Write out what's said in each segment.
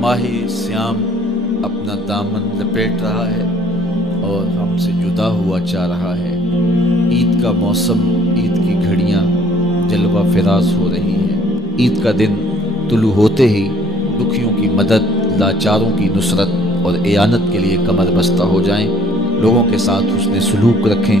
ماہی سیام اپنا دامن لپیٹ رہا ہے اور ہم سے جدا ہوا چاہ رہا ہے۔ عید کا موسم عید کی گھڑیاں جلوہ فراز ہو رہی ہیں۔ عید کا دن طلوع ہوتے ہی دکھیوں کی مدد، لاچاروں کی نصرت اور اعانت کے لیے کمر بستہ ہو جائیں۔ لوگوں کے ساتھ حسن سلوک رکھیں۔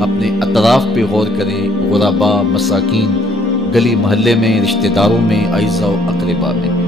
اپنے اطراف پہ غور کریں۔ غربا مساکین، گلی محلے میں، رشتہ داروں میں اعزا و اقربا میں۔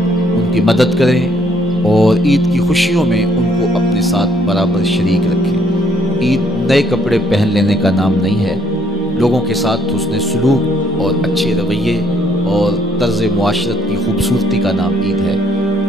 उनकी मदद करें और ईद की खुशियों में उनको अपने साथ बराबर शरीक रखें। ईद नए कपड़े पहन लेने का नाम नहीं है। लोगों के साथ उसने सलूक और अच्छे रवैये और तर्ज माशरत की खूबसूरती का नाम ईद है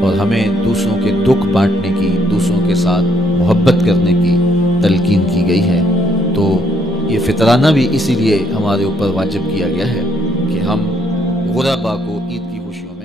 और हमें दूसरों के दुख बांटने की, दूसरों के साथ मोहब्बत करने की तलकिन की गई है। तो ये फितराना भी इसीलिए हमारे ऊपर वाजिब किया गया है कि हम गुराबा को ईद की खुशियों